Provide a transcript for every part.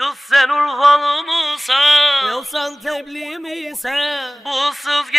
Kız sen Urfalı mısın? Yoksan tebliğ misin? Bu sız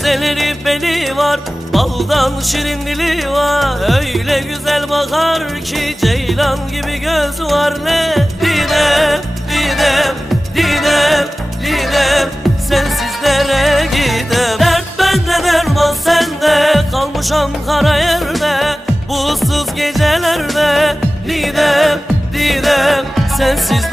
Gamzeleri beli var Baldan şirin dili var. Öyle güzel bakar ki Ceylan gibi göz var. Ne Didem, Didem, Didem, Didem Sensiz nereye gidem. Dert bende derman sende Kalmışam kara yerde. Bu ıssız gecelerde Didem, Didem Sensiz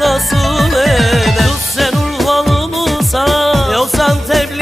nasıl edem Kız sen Urfalı mısın Yoksa tebliğ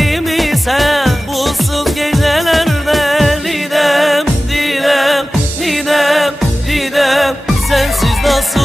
Sensiz nasıl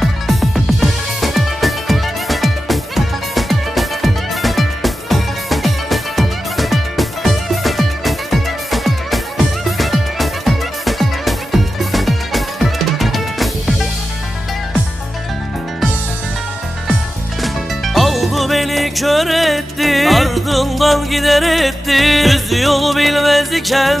kör etti. Ardından gider etti. Düz yolu bilmez iken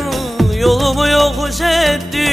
Yolumu yokuş etti.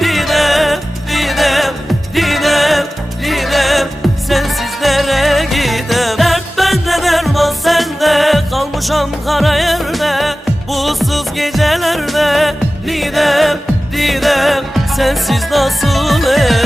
Didem, Didem, Didem, Didem Sensiz nereye gidem. Dert bende derman sende. Kalmışam kara yerde Bu ıssız gecelerde. Didem, Didem Sensiz nasıl edem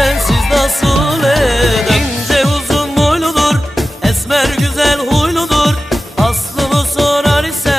Sensiz nasıl edem İnce uzun boyludur Esmer güzel huyludur. Aslımı sorar ise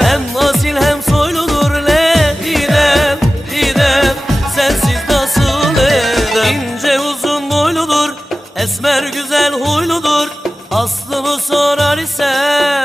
Hem asil hem soyludur. Ne Didem, Didem Sensiz nasıl edem İnce uzun boyludur Esmer güzel huyludur. Aslımı sorar ise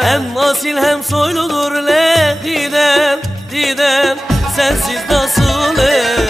Hem asil hem soyludur. Ne Didem, Didem Sensiz nasıl edem